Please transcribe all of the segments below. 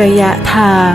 ระยะทาง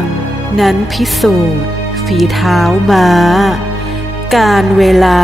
นั้นพิสูจน์ฝีเท้าม้า การเวลา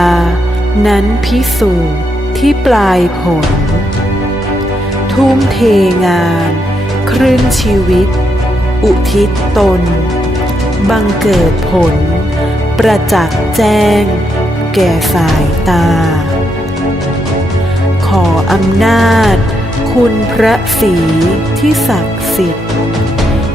นั้นพิสูจน์ที่ปลายผล ทุ่มเทงาน ครึ่งชีวิต อุทิศตน บังเกิดผล ประจักษ์แจ้ง แก่สายตา ขออำนาจ คุณพระศรีที่ศักดิ์สิทธิ์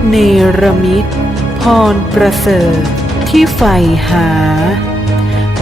เนรมิต พรประเสริฐที่ใฝ่หา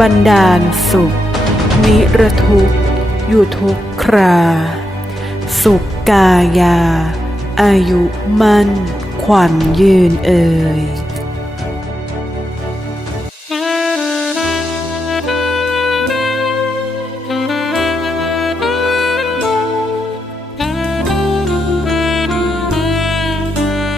บันดาลสุข นิรทุกอยู่ทุกครา สุขกายา อายุมั่นขวัญยืนเอ่ย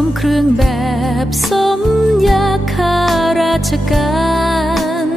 วมเครื่องแบบสมยาคาราชการ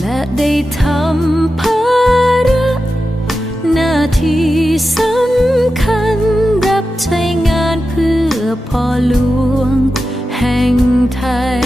และได้ทำภาระหน้าที่สำคัญรับใช้งานเพื่อพ่อหลวงแห่งไทย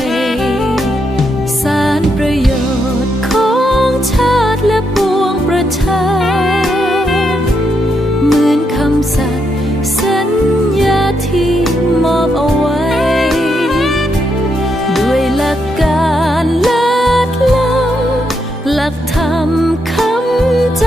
ลักธรรมคำใจ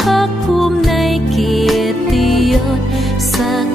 ภาคภูมิในเกียรติยศสัก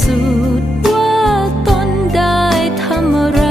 สูจน์ว่าตนได้ทำอะไร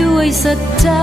ด้วยสัจจะ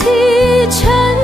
ที่ฉัน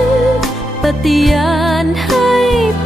ปฏิญาณให้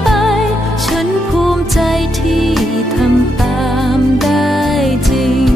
ไป ฉันภูมิใจที่ทำตามได้จริง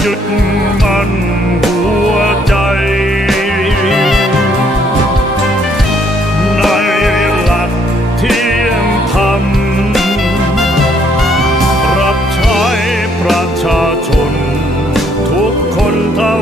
หยุดมันหัวใจ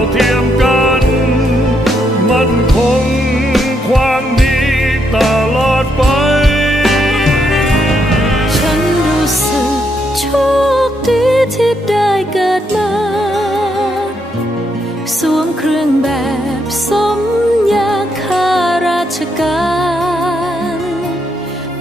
เท่าเทียมกัน มันคงความดีตลอดไป ฉันรู้สึกโชคดีที่ได้เกิดมา สวมเครื่องแบบสมยาคาราชการ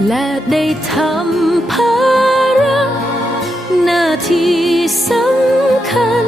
และได้ทำภาระหน้าที่สำคัญ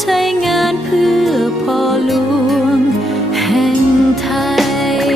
ใช้งานเพื่อพ่อหลวงแห่งไทย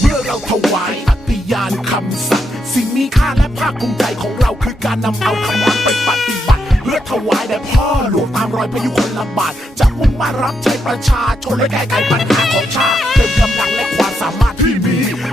เมื่อเราถวายปฏิญาณคำสัตย์สิ่งมีค่าและภาคภูมิใจของเราคือการนำเอาคำนั้นไปปฏิบัติ เพื่อถวายแด่พ่อหลวงตามรอยพยุคลบาทจะมุ่งมารับใช้ประชาชนและแก้ไขปัญหาของชาติเต็มกำลังและ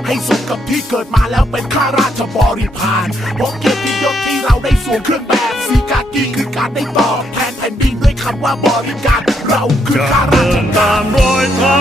ให้สมกับที่เกิดมาแล้วเป็นข้าราชบริพารเพราะเกียรติยศที่เราได้สวมเครื่องแบบสีกากีคือการได้ตอบแทนแผ่นดินด้วยคำว่าบริการเราคือข้าราเดิชนกาตามรอยเท้า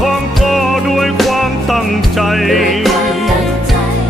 ของพ่อด้วยความตั้งใจ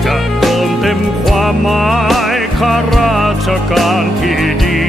จะเติมเต็มความหมายข้าราชการที่ดี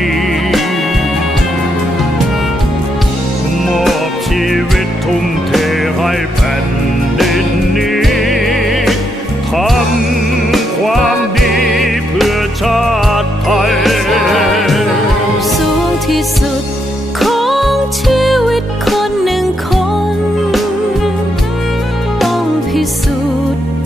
มอบชีวิตทุ่มเทให้แผ่นดิน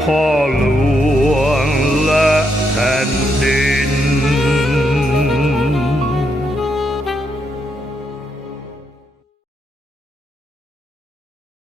Paul